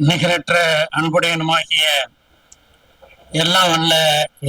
நிகரற்ற அன்புடையனுமாகிய எல்லாம் வல்ல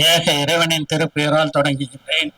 ஏக இறைவனின் திருப்பெயரால் தொடங்குகின்றேன்.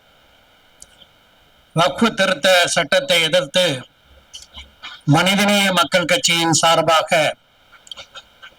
வக்ஃபு திருத்த சட்டத்தை எதிர்த்து மனிதநேய மக்கள் கட்சியின் சார்பாக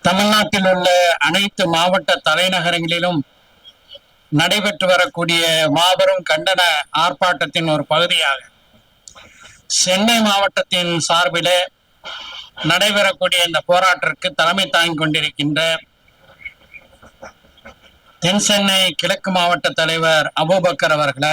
தமிழ்நாட்டில் உள்ள அனைத்து மாவட்ட தலைநகரங்களிலும் நடைபெற்று வரக்கூடிய மாபெரும் கண்டன ஆர்ப்பாட்டத்தின் ஒரு பகுதியாக சென்னை மாவட்டத்தின் சார்பிலே நடைபெறக்கூடிய இந்த போராட்டத்திற்கு தலைமை தாங்கி கொண்டிருக்கின்ற தென் சென்னை கிழக்கு மாவட்ட தலைவர் அபூபக்கர் அவர்களை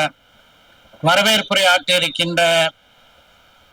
வரவேற்புரை ஆற்றியிருக்கின்ற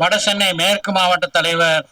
வட சென்னை மேற்கு மாவட்ட தலைவர்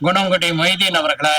குணங்குடி மொய்தீன் அவர்களை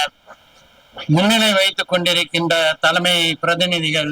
முன்னிலை வைத்துக் கொண்டிருக்கின்ற தலைமை பிரதிநிதிகள்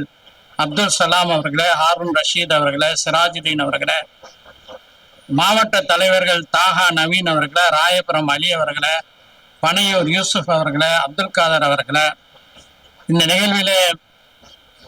அப்துல் சலாம் அவர்களே ஹாரூன் ரஷீத் அவர்களே சிராஜுதீன் அவர்களே மாவட்ட தலைவர்கள் தாகா நவீன் அவர்களே ராயபுரம் அலி அவர்களே பனையூர் யூசுப் அவர்களை அப்துல் காதர் அவர்களை இந்த நிகழ்விலே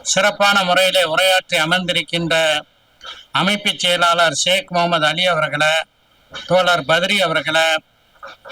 சிறப்பான முறையிலே உரையாற்றி அமர்ந்திருக்கின்ற அமைப்பு செயலாளர் ஷேக் முகமது அலி அவர்களை தோழர் பத்ரி அவர்களை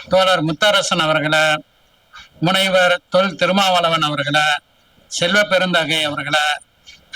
தோழர் முத்தரசன் அவர்களை முனைவர் தொல் திருமாவளவன் அவர்களை செல்வ பெருந்தகை அவர்களை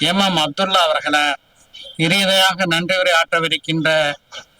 எம் எம் அப்துல்லா அவர்களை இறுதியாக நன்றி உரை ஆற்றவிருக்கின்ற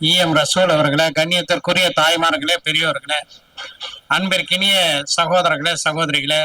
இ எம் ரசூல் அவர்களே கண்ணியத்திற்குரிய தாய்மார்களே பெரியோர்களே அன்பிற்கினிய சகோதரர்களே சகோதரிகளே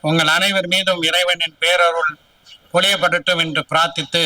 உங்கள் அனைவர் மீதும் இறைவனின் பேரருள் பொழியப்படட்டும் என்று பிரார்த்தித்து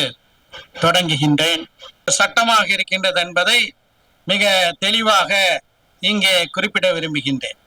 தொடங்குகின்றேன். சட்டமாக இருக்கின்றது என்பதை மிக தெளிவாக இங்கே குறிப்பிட விரும்புகின்றேன்.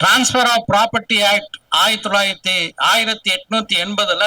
டிரான்ஸ்பர் ஆஃப் ப்ராப்பர்ட்டி ஆக்ட் ஆயிரத்தி தொள்ளாயிரத்தி ஆயிரத்தி எட்நூத்தி எண்பதுல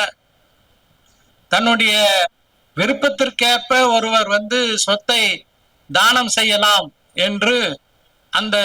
தன்னுடைய விருப்பத்திற்கேற்ப ஒருவர் வந்து சொத்தை தானம் செய்யலாம் என்று அந்த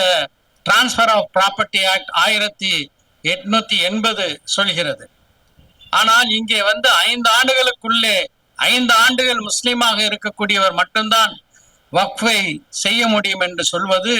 டிரான்ஸ்பர் ஆஃப் ப்ராப்பர்ட்டி ஆக்ட் ஆயிரத்தி எட்நூத்தி எண்பது சொல்கிறது. ஆனால் இங்கே வந்து ஐந்து ஆண்டுகளுக்குள்ளே ஐந்து ஆண்டுகள் முஸ்லீமாக இருக்கக்கூடியவர் மட்டும்தான் வக்ஃபை செய்ய முடியும் என்று சொல்வது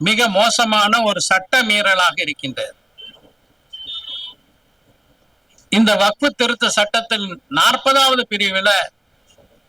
மிக மோசமான ஒரு சட்ட மீறலாக இருக்கின்றது. இந்த வக்ஃபு திருத்த சட்டத்தில் நாற்பதாவது பிரிவில்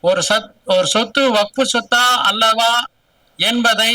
ஒரு சத் ஒரு சொத்து வக்பு சொத்தா அல்லவா என்பதை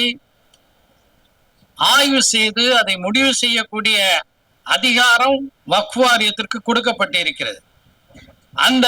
ஆய்வு செய்து அதை முடிவு செய்யக்கூடிய அதிகாரம் வக்ஃப் வாரியத்திற்கு கொடுக்கப்பட்டிருக்கிறது. அந்த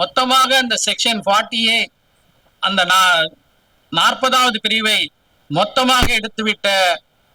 மொத்தமாக அந்த செக்ஷன் ஃபார்ட்டியே அந்த நாற்பதாவது பிரிவை மொத்தமாக எடுத்துவிட்ட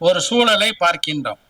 ஒரு சூழலை பார்க்கின்றோம்.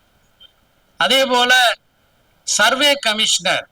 அதே போல சர்வே கமிஷனர்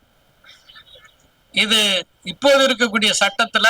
இது இப்போது இருக்கக்கூடிய சட்டத்துல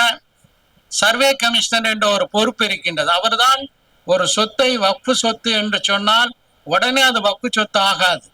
சர்வே கமிஷனர் என்ற ஒரு பொறுப்பு இருக்கின்றது. அவர்தான் ஒரு சொத்தை வக்ஃபு சொத்து என்று சொன்னால் உடனே அது வக்ஃபு சொத்து ஆகாது.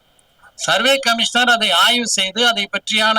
சர்வே கமிஷனர் அதை ஆய்வு செய்து அதை பற்றியான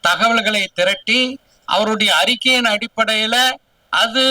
தகவல்களை திரட்டி அவருடைய அறிக்கையின் அடிப்படையில அது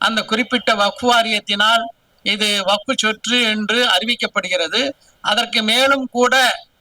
அந்த குறிப்பிட்ட வக்ஃபு வாரியத்தினால் இது வக்ஃபு சொற்று என்று அறிவிக்கப்படுகிறது. அதற்கு மேலும் கூட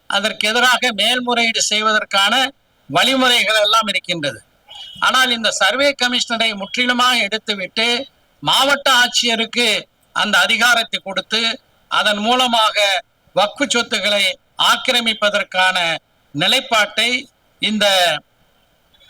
அதற்கு எதிராக மேல்முறையீடு செய்வதற்கான வழிமுறைகள் எல்லாம் இருக்கின்றது. ஆனால் இந்த சர்வே கமிஷனரை முற்றிலுமாக எடுத்துவிட்டு மாவட்ட ஆட்சியருக்கு அந்த அதிகாரத்தை கொடுத்து அதன் மூலமாக வக்கு சொத்துக்களை ஆக்கிரமிப்பதற்கான நிலைப்பாட்டை இந்த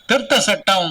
திருத்த சட்டம்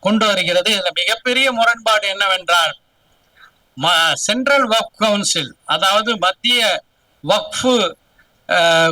கொண்டு வருகிறது. இதுல மிகப்பெரிய முரண்பாடு என்னவென்றால் சென்ட்ரல் வக்ஃப் கவுன்சில் அதாவது மத்திய வக்ஃபு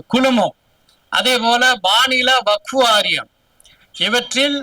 குழுமம் அதே போல மாநில வக்ஃபு வாரியம் இவற்றில்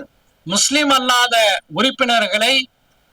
முஸ்லிம் அல்லாத உறுப்பினர்களை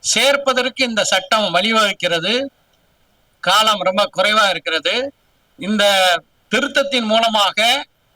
சேர்ப்பதற்கு இந்த சட்டம் வழிவகுக்கிறது. காலம் ரொம்ப குறைவா இருக்கிறது. இந்த திருத்தத்தின் மூலமாக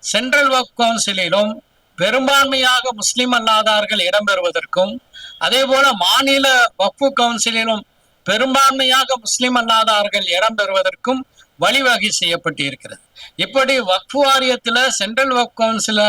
சென்ட்ரல் வக்ஃப் கவுன்சிலிலும் பெரும்பான்மையாக முஸ்லிம் அல்லாதார்கள் இடம்பெறுவதற்கும் அதே போல மாநில வக்ஃபு கவுன்சிலிலும் பெரும்பான்மையாக முஸ்லிம் அல்லாதார்கள் இடம்பெறுவதற்கும் வழிவகை செய்யப்பட்டு இருக்கிறது இப்படி வக்ஃபு வாரியத்துல சென்ட்ரல் வக்ஃப் கவுன்சில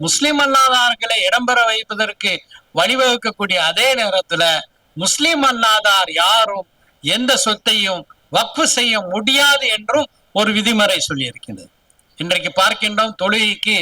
முஸ்லிம் அல்லாதார்களை இடம்பெற வைப்பதற்கு வழிவகுக்கக்கூடிய அதே நேரத்துல முஸ்லிம் அல்லாதார் யாரும் எந்த சொத்தையும் வக்ஃபு செய்ய முடியாது என்றும் ஒரு விதிமுறை சொல்லியிருக்கிறது. இன்றைக்கு பார்க்கின்றோம் தொழுகைக்கு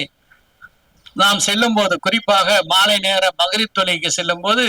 நாம் செல்லும் போது குறிப்பாக மாலை நேர மகரிப் தொழுகைக்கு செல்லும் போது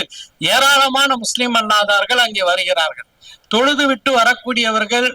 ஏராளமான முஸ்லிம் அல்லாதார்கள் அங்கே வருகிறார்கள். தொழுது விட்டு வரக்கூடியவர்கள்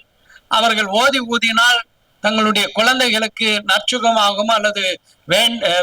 அவர்கள் ஓதி ஊதினால் தங்களுடைய குழந்தைகளுக்கு நற்சுகமாகும் அல்லது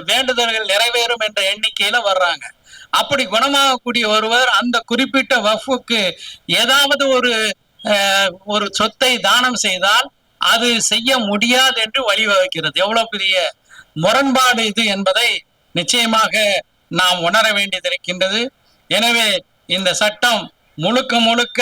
வேண்டுதல்கள் நிறைவேறும் என்ற எண்ணிக்கையில வர்றாங்க. அப்படி குணமாகக்கூடிய ஒருவர் அந்த குறிப்பிட்ட வஃபுக்கு ஏதாவது ஒரு ஒரு சொத்தை தானம் செய்தால் அது செய்ய முடியாது என்று வழிவகுக்கிறது. எவ்வளவு பெரிய முரண்பாடு இது என்பதை நிச்சயமாக நாம் உணர வேண்டியது இருக்கின்றது. எனவே இந்த சட்டம் முழுக்க முழுக்க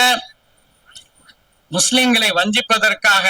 முஸ்லிம்களை வஞ்சிப்பதற்காக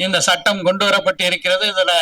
இந்த சட்டம் கொண்டு வரப்பட்டு இருக்கிறது இதுல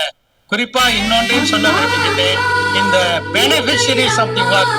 குறிப்பா இன்னொன்றையும் சொல்ல விரும்புகின்றேன். இந்த பெனிஃபிஷரிஸ் ஆஃப் தி ஒர்க்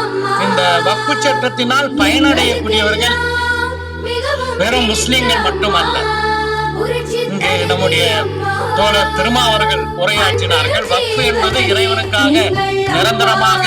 இந்த வக்ஃபு சட்டத்தினால் பயனடையக்கூடியவர்கள் வெறும் முஸ்லிம்கள் மட்டுமல்ல. இங்கு நம்முடைய தோழர் திருமா அவர்கள் உரையாற்றினார்கள். வக்ஃபு என்பது இறைவனுக்காக நிரந்தரமாக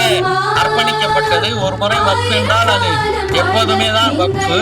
அர்ப்பணிக்கப்பட்டது. ஒரு முறை வக்ஃபு என்றால் அது எப்போதுமே தான் வக்ஃபு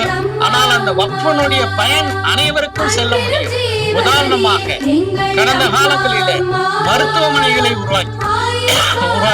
ஆனால் அந்த வக்ஃபுனுடைய பயன் அனைவருக்கும் செல்ல முடியும். உதாரணமாக கடந்த காலங்களிலே மருத்துவமனைகளை உருவாக்கி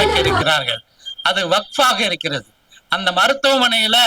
உருவாக்கி இருக்கிறார்கள். அது வக்ஃபாக இருக்கிறது. அந்த மருத்துவமனையில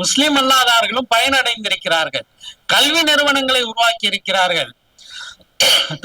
முஸ்லிம் அல்லாதார்களும் பயனடைந்திருக்கிறார்கள். கல்வி நிறுவனங்களை உருவாக்கி இருக்கிறார்கள்.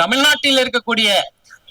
தமிழ்நாட்டில் இருக்கக்கூடிய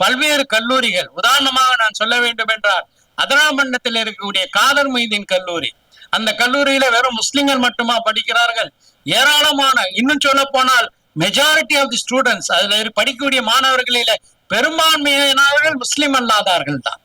பல்வேறு கல்லூரிகள் உதாரணமாக நான் சொல்ல வேண்டும் என்றால் அதராமண்டத்தில் இருக்கக்கூடிய காதர் மைதீன் கல்லூரி. அந்த கல்லூரியில வெறும் முஸ்லிம்கள் மட்டுமா படிக்கிறார்கள்? ஏராளமான இன்னும் சொல்ல போனால் மெஜாரிட்டி ஆஃப் தி ஸ்டூடெண்ட்ஸ் அதுல படிக்கக்கூடிய மாணவர்களில பெரும்பான்மையானவர்கள் முஸ்லிம் அல்லாதார்கள் தான்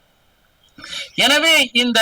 எனவே இந்த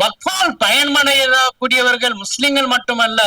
வக்ஃபால் பயனடையக்கூடியவர்கள் முஸ்லிம்கள் மட்டுமல்ல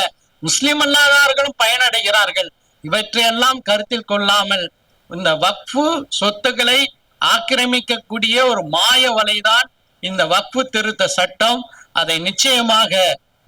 முஸ்லிம் அல்லாதவர்களும் பயனடைகிறார்கள். இவற்றையெல்லாம் கருத்தில் கொள்ளாமல் இந்த வக்ஃபு சொத்துக்களை ஆக்கிரமிக்கக்கூடிய ஒரு மாய வலைதான் இந்த வக்ஃபு திருத்த சட்டம். அதை நிச்சயமாக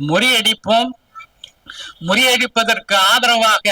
முறியடிப்போம். முறியடிப்பதற்கு ஆதரவாக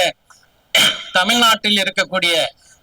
தமிழ்நாட்டில் இருக்கக்கூடிய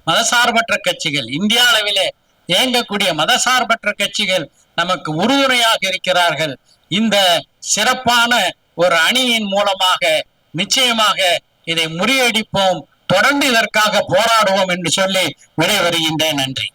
மதசார்பற்ற கட்சிகள் இந்திய அளவிலே இயங்கக்கூடிய மதசார்பற்ற கட்சிகள் நமக்கு உறுதுணையாக இருக்கிறார்கள். இந்த சிறப்பான ஒரு அணியின் மூலமாக நிச்சயமாக இதை முறியடிப்போம். தொடர்ந்து இதற்காக போராடுவோம் என்று சொல்லி விடைபெறுகின்றேன். நன்றி.